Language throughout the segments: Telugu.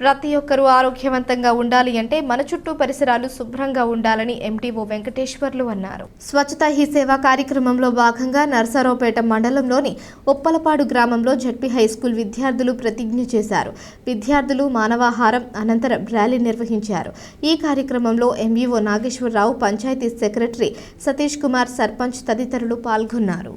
ప్రతి ఒక్కరూ ఆరోగ్యవంతంగా ఉండాలి అంటే మన చుట్టూ పరిసరాలు శుభ్రంగా ఉండాలని ఎంటీఓ వెంకటేశ్వర్లు అన్నారు. స్వచ్ఛత హీ సేవ కార్యక్రమంలో భాగంగా నర్సారావుపేట మండలంలోని ఉప్పలపాడు గ్రామంలో జడ్పీ హై స్కూల్ విద్యార్థులు ప్రతిజ్ఞ చేశారు. విద్యార్థులు మానవాహారం అనంతరం ర్యాలీ నిర్వహించారు. ఈ కార్యక్రమంలో ఎంఈఓ నాగేశ్వరరావు పంచాయతీ సెక్రటరీ సతీష్ కుమార్ సర్పంచ్ తదితరులు పాల్గొన్నారు.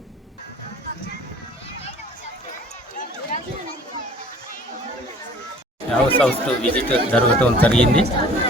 హౌస్ హౌస్ విజిట్ జరగటం జరిగింది.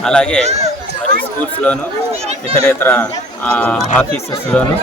అలాగే మరి స్కూల్స్లోను ఇతరేతర ఆ, ఆఫీసెస్లోను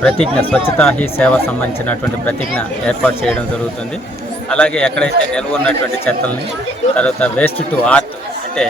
ప్రతిజ్ఞ స్వచ్ఛతా హీ సేవ సంబంధించినటువంటి ప్రతిజ్ఞ ఏర్పాటు చేయడం జరుగుతుంది. అలాగే ఎక్కడైతే నిల్వ ఉన్నటువంటి చెత్తల్ని తర్వాత వేస్ట్ టు ఆర్ట్ అంటే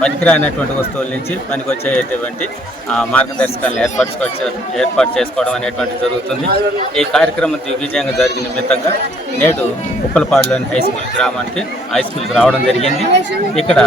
పనికిరానటువంటి వస్తువుల నుంచి పనికొచ్చేటువంటి ఆ, మార్గదర్శకాలను ఏర్పరచుకోవచ్చు ఏర్పాటు చేసుకోవడం అనేటువంటి జరుగుతుంది. ఈ కార్యక్రమం దిగ్విజయంగా జరిగిన నిమిత్తంగా నేడు ఉప్పలపాడులోని హై స్కూల్ గ్రామానికి హై స్కూల్కి రావడం జరిగింది. ఇక్కడ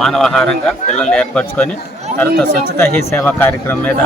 మానవాహారంగా పిల్లల్ని ఏర్పరచుకొని తర్వాత స్వచ్ఛత హీ సేవా కార్యక్రమం మీద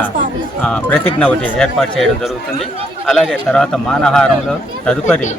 ప్రతిజ్ఞ ఒకటి ఏర్పాటు చేయడం జరుగుతుంది. అలాగే తర్వాత మానహారంలో తదుపరి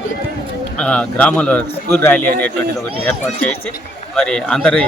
గ్రామంలో స్కూల్ ర్యాలీ అనేటువంటిది ఒకటి ఏర్పాటు చేసి మరి అందరి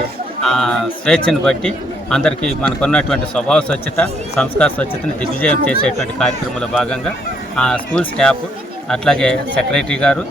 స్వేచ్ఛను బట్టి అందరికీ మనకున్నటువంటి స్వభావ స్వచ్ఛత సంస్కార స్వచ్ఛతని దిగ్విజయం చేసేటువంటి కార్యక్రమంలో భాగంగా ఆ, స్కూల్ స్టాఫ్ అట్లాగే సెక్రటరీ గారు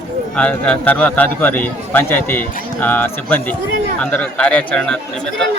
తర్వాత తదుపరి పంచాయతీ సిబ్బంది అందరూ కార్యాచరణ నిమిత్తం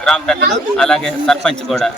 గ్రామ పెద్దలు అలాగే సర్పంచ్ కూడా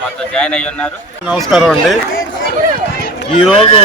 మాతో జాయిన్ అయ్యి ఉన్నారు. నమస్కారం అండి. ఈరోజు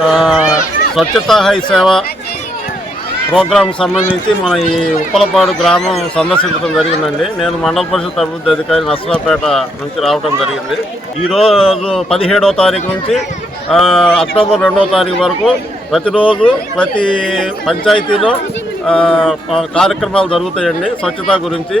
ఆ, స్వచ్ఛతా హై సేవ ప్రోగ్రాం సంబంధించి మన ఈ ఉప్పలపాడు గ్రామం సందర్శించడం జరిగిందండి. నేను మండల పరిషత్ అభివృద్ధి అధికారి నర్సరాపేట నుంచి రావడం జరిగింది. ఈరోజు పదిహేడవ తారీఖు నుంచి అక్టోబర్ రెండవ తారీఖు వరకు ప్రతిరోజు ప్రతి పంచాయతీలో కార్యక్రమాలు జరుగుతాయండి స్వచ్ఛత గురించి.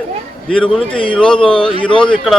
దీని గురించి ఈరోజు ఈరోజు ఇక్కడ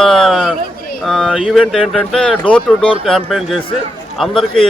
ఈవెంట్ ఏంటంటే డోర్ టు డోర్ క్యాంపెయిన్ చేసి అందరికీ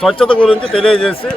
స్వచ్ఛత గురించి తెలియజేసి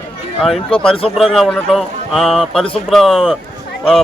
ఇంట్లో పరిశుభ్రంగా ఉండటం పరిశుభ్ర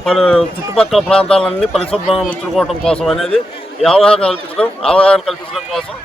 పరి చుట్టుపక్కల ప్రాంతాలన్నీ పరిశుభ్రంగా ఉంచుకోవటం కోసం అనేది ఈ అవగాహన కల్పించడం అవగాహన కల్పించడం కోసం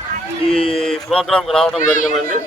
ఈ ప్రోగ్రాంకి రావడం జరిగిందండి.